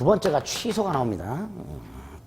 두 번째가 취소가 나옵니다.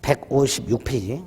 156페이지.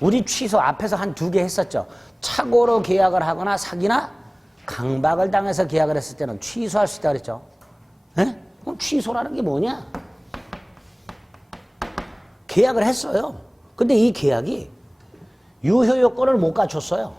우리 취소 앞에서 한 두 개 했었죠. 착오로 계약을 하거나 사기나 강박을 당해서 계약을 했을 때는 취소할 수 있다 그랬죠. 에? 그럼 취소라는 게 뭐냐? 계약을 했어요. 근데 이 계약이 유효 요건을 못 갖췄어요.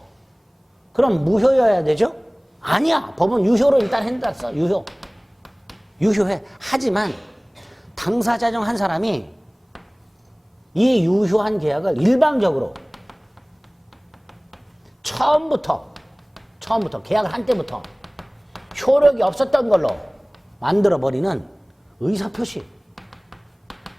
그럼 무효여야 되죠? 아니야. 법은 유효로 일단 했다. 유효. 유효해. 하지만 당사자 중 한 사람이 이 유효한 계약을 일방적으로 처음부터 처음부터 계약을 한 때부터 효력이 없었던 걸로 만들어 버리는 의사 표시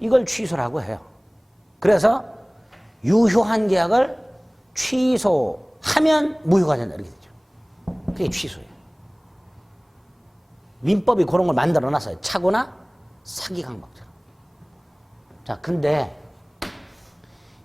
이걸 취소라고 해요. 그래서 유효한 계약을 취소하면 무효가 된다 이렇게 되죠. 그게 취소예요. 민법이 그런 걸 만들어 놨어요. 착오나 사기 강박처럼. 자, 근데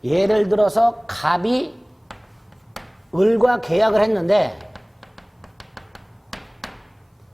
예를 들어서 갑이 을과 계약을 했는데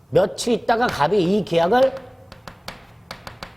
며칠 있다가 갑이 이 계약을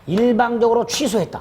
일방적으로 취소했다.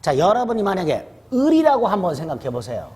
자, 여러분이 만약에 을이라고 한번 생각해 보세요.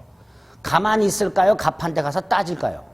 가만히 있을까요? 갑한테 가서 따질까요?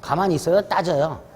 가만히 있어요? 따져요?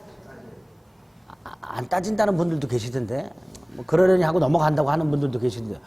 아, 안 따진다는 분들도 계시던데 뭐 그러려니 하고 넘어간다고 하는 분들도 계시던데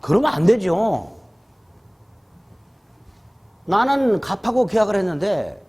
그러면 안 되죠. 나는 갑하고 계약을 했는데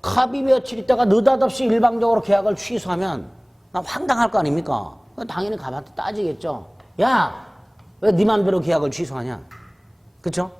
갑이 며칠 있다가 느닷없이 일방적으로 계약을 취소하면 나 황당할 거 아닙니까? 당연히 갑한테 따지겠죠. 야, 왜 네 맘대로 계약을 취소하냐? 그쵸?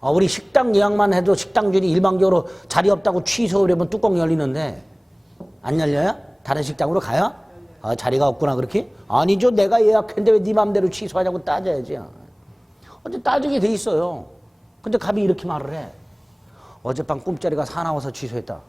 아, 우리 식당 예약만 해도 식당 주인이 일방적으로 자리 없다고 취소하려면 뚜껑 열리는데 안 열려요? 다른 식당으로 가요? 아, 자리가 없구나 그렇게? 아니죠. 내가 예약했는데 왜 네 맘대로 취소하냐고 따져야지. 어제 따지게 돼 있어요. 근데 갑이 이렇게 말을 해. 어젯밤 꿈자리가 사나워서 취소했다.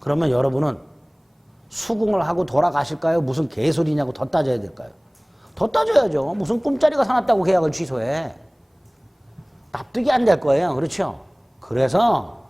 그러면 여러분은 수긍을 하고 돌아가실까요? 무슨 개소리냐고 더 따져야 될까요? 더 따져야죠. 무슨 꿈자리가 사놨다고 계약을 취소해. 납득이 안 될 거예요. 그렇죠? 그래서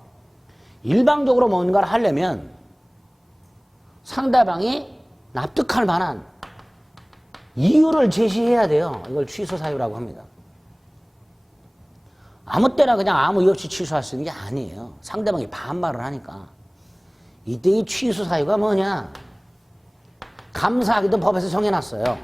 일방적으로 뭔가를 하려면 상대방이 납득할 만한 이유를 제시해야 돼요. 이걸 취소 사유라고 합니다. 아무 때나 그냥 아무 이유 없이 취소할 수 있는 게 아니에요. 상대방이 반말을 하니까. 이때 이 취소 사유가 뭐냐? 감사하기도 법에서 정해놨어요.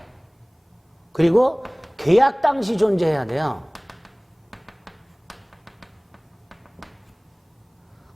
그리고 계약 당시 존재해야 돼요.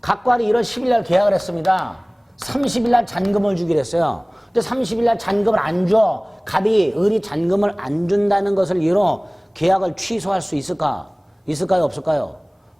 각관이 1월 10일 날 계약을 했습니다. 30일 날 잔금을 주기로 했어요. 근데 30일 날 잔금을 안 줘. 갑이 을이 잔금을 안 준다는 것을 이유로 계약을 취소할 수 있을까? 있을까요? 없을까요?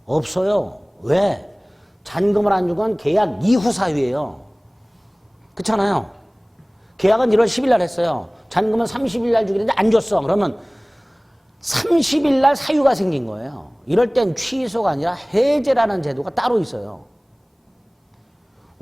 없어요. 왜? 잔금을 안 준 건 계약 이후 사유예요. 그렇잖아요. 계약은 1월 10일 날 했어요. 잔금은 30일 날 주기로 했는데 안 줬어. 그러면 30일 날 사유가 생긴 거예요. 이럴 땐 취소가 아니라 해제라는 제도가 따로 있어요.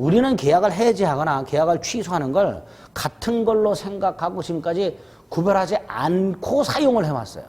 우리는 계약을 해제하거나 계약을 취소하는 걸 같은 걸로 생각하고 지금까지 구별하지 않고 사용을 해왔어요.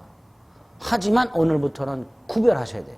하지만 오늘부터는 구별하셔야 돼요.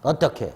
어떻게?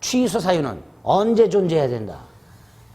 취소 사유는 언제 존재해야 된다?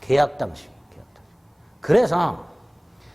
계약 당시. 계약 당시. 그래서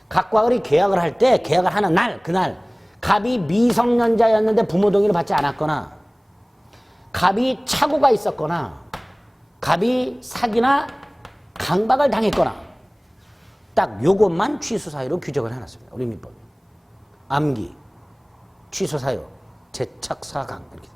각과 을이 계약을 할 때 계약을 하는 날, 그날 갑이 미성년자였는데 부모 동의를 받지 않았거나 갑이 착오가 있었거나 갑이 사기나 강박을 당했거나 딱 요것만 취소 사유로 규정을 해놨습니다. 우리 민법. 암기, 취소 사유, 재착 사강 이렇게.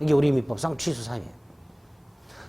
이게 우리 민법상 취소 사유예요.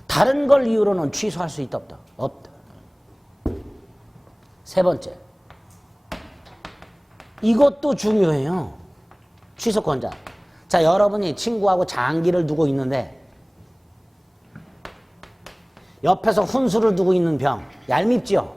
다른 걸 이유로는 취소할 수 있다 없다? 없다. 세 번째. 이것도 중요해요. 취소권자. 자, 여러분이 친구하고 장기를 두고 있는데 옆에서 훈수를 두고 있는 병. 얄밉죠?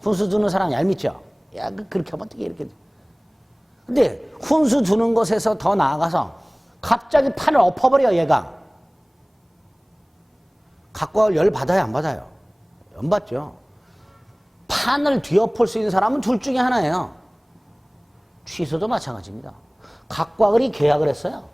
훈수 두는 사람 얄밉죠? 야, 그- 그렇게 하면 어떻게 이렇게. 근데 훈수 두는 것에서 더 나아가서 갑자기 판을 엎어버려, 얘가. 갖고 열 받아요, 안 받아요? 안 받죠. 판을 뒤엎을 수 있는 사람은 둘 중에 하나예요. 취소도 마찬가지입니다. 각과 을이 계약을 했어요.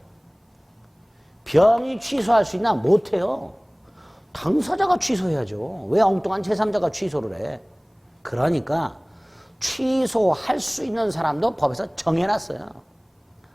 병이 취소할 수 있나? 못해요. 당사자가 취소해야죠. 왜 엉뚱한 제3자가 취소를 해? 그러니까 취소할 수 있는 사람도 법에서 정해놨어요.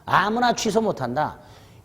아무나 취소 못한다.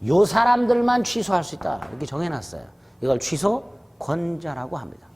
요 사람들만 취소할 수 있다. 이렇게 정해놨어요. 이걸 취소 권자라고 합니다.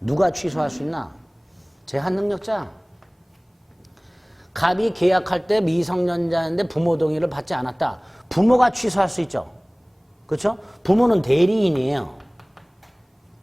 누가 취소할 수 있나? 제한 능력자. 갑이 계약할 때 미성년자인데 부모 동의를 받지 않았다. 부모가 취소할 수 있죠. 그렇죠? 부모는 대리인이에요.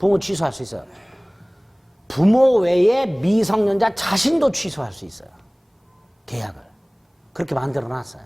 부모 취소할 수 있어요. 부모 외에 미성년자 자신도 취소할 수 있어요. 계약을. 그렇게 만들어 놨어요.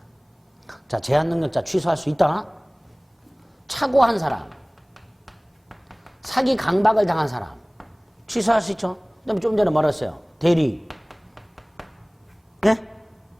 자, 제한 능력자 취소할 수 있다. 착오한 사람. 사기 강박을 당한 사람. 취소할 수 있죠. 그다음에 좀 전에 말했어요. 대리. 네?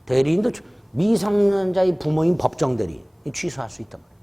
대리인도 취- 미성년자의 부모인 법정 대리 취소할 수 있단 말이에요.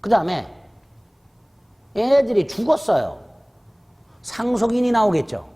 그 다음에 얘네들이 죽었어요. 상속인이 나오겠죠.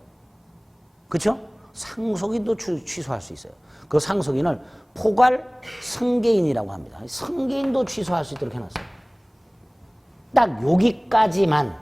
그렇죠? 상속인도 취- 취소할 수 있어요. 그 상속인을 포괄 승계인이라고 합니다. 승계인도 취소할 수 있도록 해놨어요. 딱 여기까지만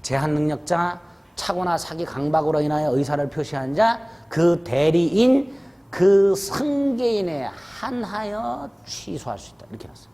제한 능력자, 착오나 사기 강박으로 인하여 의사를 표시한 자, 그 대리인, 그 승계인에 한하여 취소할 수 있다. 이렇게 해놨어요.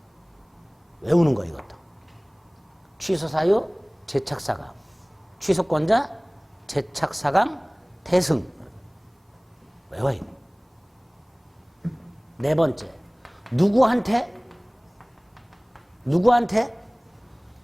외우는 거 이것도. 취소 사유, 재착사강. 취소권자, 재착사강, 대승. 외워야 돼. 네 번째. 누구한테? 누구한테?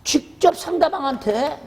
직접 상대방한테.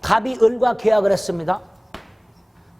갑이 을과 계약을 했습니다.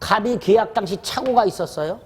갑이 계약 당시 착오가 있었어요.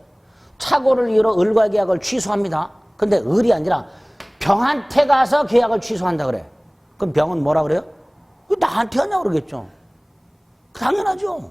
착오를 이유로 을과 계약을 취소합니다. 근데 을이 아니라 병한테 가서 계약을 취소한다 그래. 그럼 병은 뭐라 그래요? 왜 나한테 하냐 그러겠죠. 당연하죠.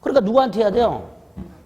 그러니까 누구한테 해야 돼요?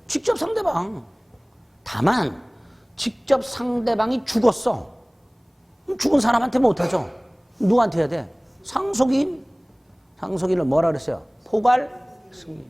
직접 상대방. 다만 직접 상대방이 죽었어. 죽은 사람한테 못하죠. 누구한테 해야 돼? 상속인. 상속인을 뭐라 그랬어요? 포괄 승인.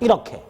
이렇게.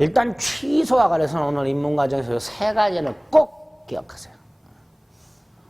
일단 취소와 관해서는 오늘 입문 과정에서 이세 가지를 꼭 기억하세요.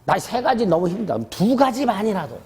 나 세 가지 너무 힘들다. 두 가지만이라도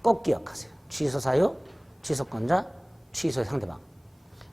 꼭 기억하세요. 취소 사유, 취소권자, 취소의 상대방.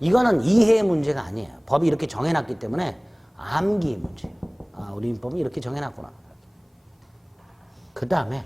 이거는 이해의 문제가 아니에요. 법이 이렇게 정해놨기 때문에 암기의 문제. 아, 우리 민법이 이렇게 정해놨구나. 그 다음에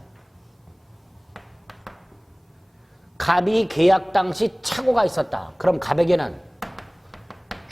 갑이 계약 당시 착오가 있었다. 그럼 갑에게는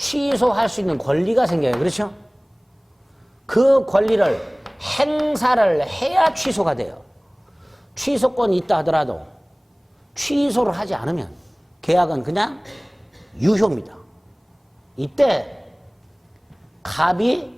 취소할 수 있는 권리가 생겨요. 그렇죠? 그 권리를 행사를 해야 취소가 돼요. 취소권이 있다 하더라도 취소를 하지 않으면 계약은 그냥 유효입니다. 이때 갑이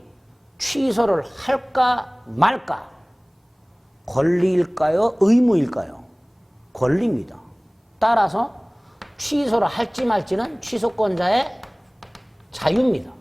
취소를 할까 말까 권리일까요? 의무일까요? 권리입니다. 따라서 취소를 할지 말지는 취소권자의 자유입니다.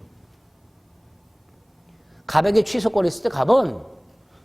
갑에게 취소권이 있을 때 갑은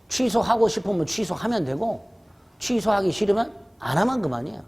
취소하고 싶으면 취소하면 되고 취소하기 싫으면 안 하면 그만이에요.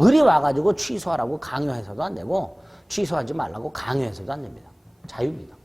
을이 와가지고 취소하라고 강요해서도 안 되고 취소하지 말라고 강요해서도 안 됩니다. 자유입니다.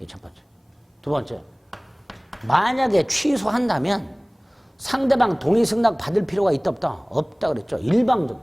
이 첫 번째. 두 번째. 만약에 취소한다면 상대방 동의 승낙 받을 필요가 있다 없다? 없다 그랬죠. 일방적.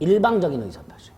일방적인 의사 표시.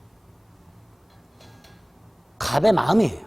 갑의 마음이에요.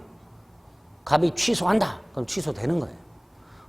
갑이 취소한다. 그럼 취소되는 거예요.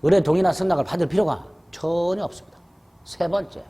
을의 동의나 승낙을 받을 필요가 전혀 없습니다. 세 번째.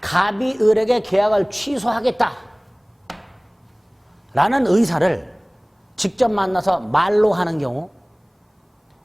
갑이 을에게 계약을 취소하겠다. 라는 의사를 직접 만나서 말로 하는 경우,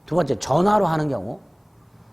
두 번째 전화로 하는 경우,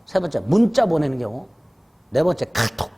세 번째 문자 보내는 경우, 네 번째 카톡,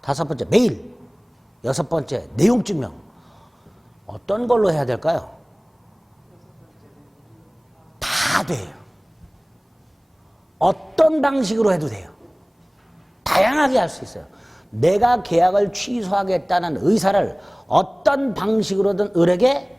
다섯 번째 메일, 여섯 번째 내용 증명. 어떤 걸로 해야 될까요? 다 돼요. 어떤 방식으로 해도 돼요. 다양하게 할 수 있어요. 내가 계약을 취소하겠다는 의사를 어떤 방식으로든 을에게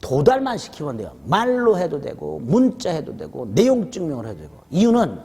도달만 시키면 돼요. 말로 해도 되고, 문자 해도 되고, 내용 증명을 해도 되고. 이유는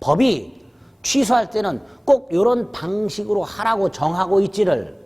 법이 취소할 때는 꼭 이런 방식으로 하라고 정하고 있지를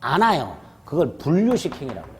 않아요. 그걸 분류시킹이라고 해요.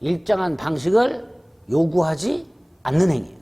일정한 방식을 요구하지 않는 행위예요.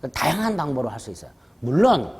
그러니까 다양한 방법으로 할 수 있어요. 물론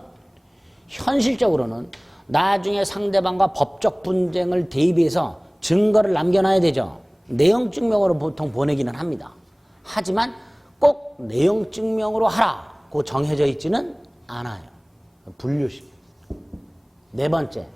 현실적으로는 나중에 상대방과 법적 분쟁을 대비해서 증거를 남겨놔야 되죠. 내용 증명으로 보통 보내기는 합니다. 하지만 꼭 내용 증명으로 하라고 정해져 있지는 않아요. 분류식. 네 번째.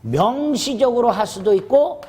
명시적으로 할 수도 있고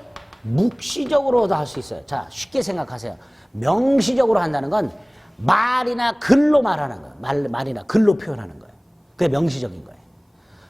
묵시적으로도 할 수 있어요. 자, 쉽게 생각하세요. 명시적으로 한다는 건 말이나 글로 말하는 거예요. 말, 말이나 글로 표현하는 거예요. 그게 명시적인 거예요.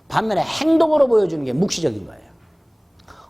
반면에 행동으로 보여주는 게 묵시적인 거예요.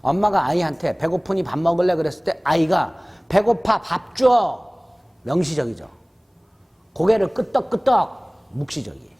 엄마가 아이한테 배고프니 밥 먹을래 그랬을 때 아이가 배고파 밥 줘. 명시적이죠. 고개를 끄덕끄덕 묵시적이에요.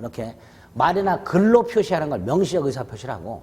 이렇게 말이나 글로 표시하는 걸 명시적 의사 표시라고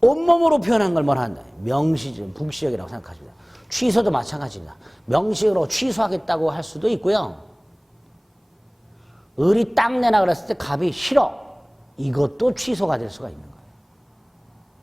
온몸으로 표현한 걸 뭐라 한다? 명시적, 북시적이라고 생각하십니다. 취소도 마찬가지입니다. 명시적으로 취소하겠다고 할 수도 있고요. 을이 땅 내놔 그랬을 때 갑이 싫어. 이것도 취소가 될 수가 있는 거예요.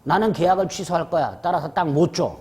나는 계약을 취소할 거야. 따라서 땅 못 줘.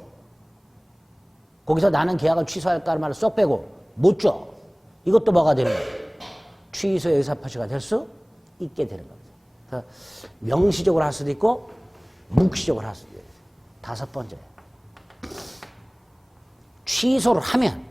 거기서 나는 계약을 취소할까 말을 쏙 빼고 못 줘. 이것도 뭐가 되는 거예요? 취소의 의사표시가 될 수 있게 되는 겁니다. 그래서 명시적으로 할 수도 있고 묵시적으로 할 수도 있어요. 다섯 번째. 취소를 하면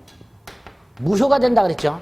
무효가 된다 그랬죠?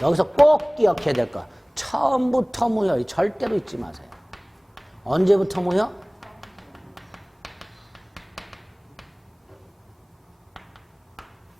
여기서 꼭 기억해야 될 거. 처음부터 무효. 절대로 잊지 마세요. 언제부터 무효?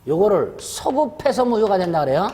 요거를 소급해서 무효가 된다 그래요.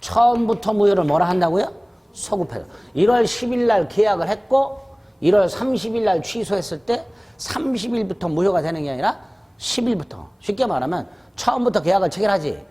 처음부터 무효를 뭐라 한다고요? 소급해서. 1월 10일 날 계약을 했고 1월 30일 날 취소했을 때 30일부터 무효가 되는 게 아니라 10일부터. 쉽게 말하면 처음부터 계약을 체결하지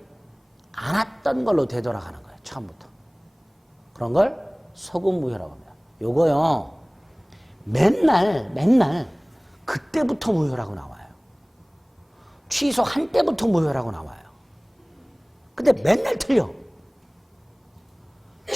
않았던 걸로 되돌아가는 거예요. 처음부터. 그런 걸 소급 무효라고 합니다. 요거요. 맨날 맨날 그때부터 무효라고 나와요. 취소한 때부터 무효라고 나와요. 근데 맨날 틀려.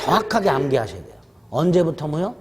정확하게 암기하셔야 돼요. 언제부터 무효?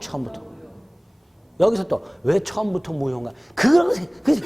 처음부터. 여기서 또 왜 처음부터 무효인가? 그거 그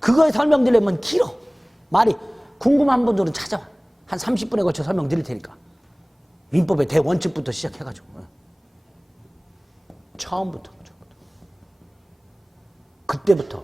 그거에 설명드리려면 길어. 말이 궁금한 분들은 찾아와. 한 30분에 걸쳐 설명드릴 테니까. 민법의 대원칙부터 시작해가지고. 처음부터. 그때부터.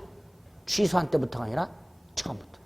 취소한 때부터가 아니라 처음부터.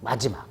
마지막.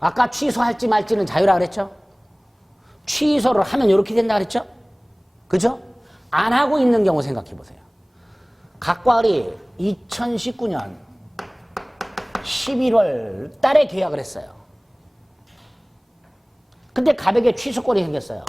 아까 취소할지 말지는 자유라 그랬죠? 취소를 하면 이렇게 된다 그랬죠? 그죠? 안 하고 있는 경우 생각해 보세요. 각과을이 2019년 11월 달에 계약을 했어요. 근데 갑에게 취소권이 생겼어요.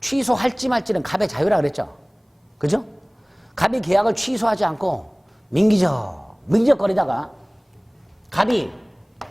취소할지 말지는 갑의 자유라 그랬죠? 그죠? 갑이 계약을 취소하지 않고 민기적, 민기적거리다가 갑이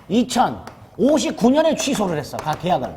2059년에 취소를 했어. 가 계약을.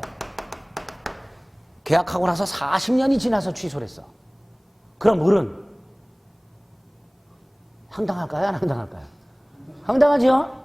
계약하고 나서 40년이 지나서 취소를 했어. 그럼 을은 황당할까요? 안 황당할까요? 황당하죠?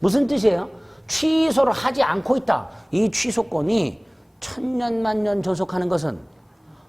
무슨 뜻이에요? 취소를 하지 않고 있다. 이 취소권이 천년만년 존속하는 것은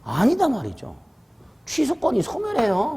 아니다 말이죠. 취소권이 소멸해요.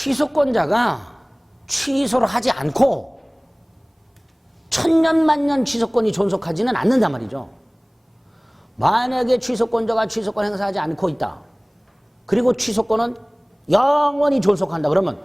취소권자가 취소를 하지 않고 천년 만년 취소권이 존속하지는 않는단 말이죠. 만약에 취소권자가 취소권 행사하지 않고 있다. 그리고 취소권은 영원히 존속한다. 그러면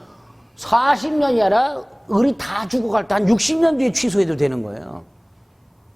40년이 아니라 을이 다 죽어갈 때 한 60년 뒤에 취소해도 되는 거예요.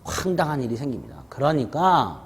황당한 일이 생깁니다. 그러니까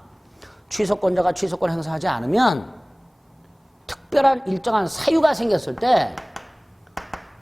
취소권자가 취소권 행사하지 않으면 특별한 일정한 사유가 생겼을 때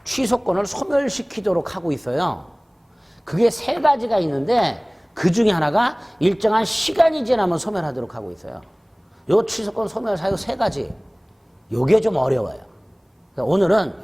취소권을 소멸시키도록 하고 있어요. 그게 세 가지가 있는데 그 중에 하나가 일정한 시간이 지나면 소멸하도록 하고 있어요. 요 취소권 소멸 사유 세 가지. 요게 좀 어려워요. 오늘은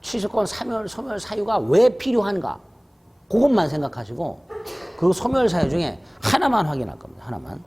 취소권 소멸, 소멸 사유가 왜 필요한가? 그것만 생각하시고 그 소멸 사유 중에 하나만 확인할 겁니다. 하나만.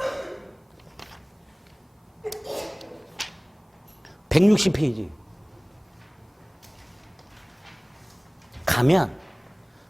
160페이지. 가면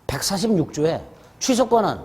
146조에 취소권은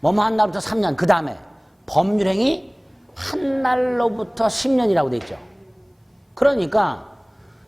뭐뭐 한 날부터 3년, 그 다음에 법률행위 한 날로부터 10년이라고 돼 있죠. 그러니까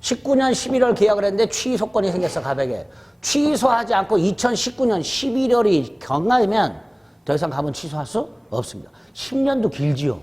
19년 11월 계약을 했는데 취소권이 생겼어, 가백에. 취소하지 않고 2019년 11월이 경과되면 더 이상 가면 취소할 수 없습니다. 10년도 길지요.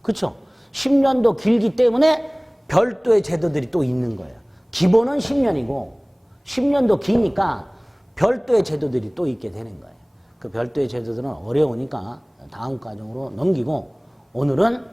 그렇죠? 10년도 길기 때문에 별도의 제도들이 또 있는 거예요. 기본은 10년이고 10년도 기니까 별도의 제도들이 또 있게 되는 거예요. 그 별도의 제도들은 어려우니까 다음 과정으로 넘기고 오늘은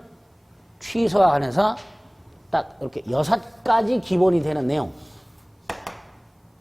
취소와 관해서 딱 이렇게 여섯 가지 기본이 되는 내용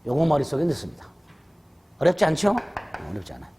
요거 머릿속에 넣습니다. 어렵지 않죠? 어렵지 않아요.